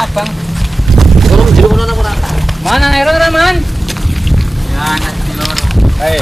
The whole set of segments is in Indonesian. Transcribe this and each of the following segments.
abang. Turun jeruk mana man? Ya, nanti loro. Hei.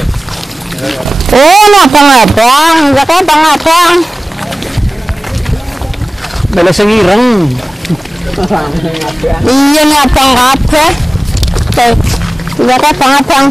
Oh, ngabang-ngabang. Enggak kan ngabang Bela sengirang. Iya kabeh. Iya kan abang-abang.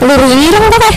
Luru ireng ta teh?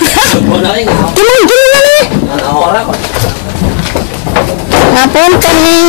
Ini? Gini gini nih. Ngapunten nih.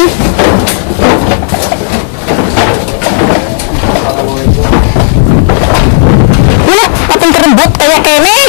Mana kapten kerembut kayak kene.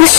Wis.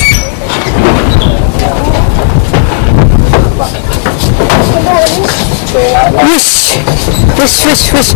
Wis. Wis wis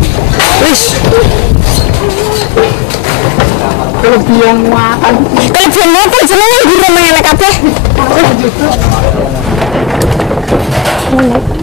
wis. Kelebihan makan. Kelebihan makan jenenge di rumah elek kabeh.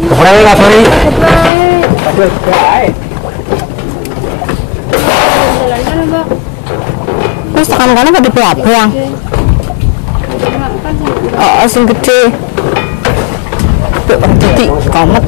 Orang yang ngapari. Wis tekan kono pada belabang. Oh, sing gede. Tuh, titik komet.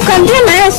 肯定没有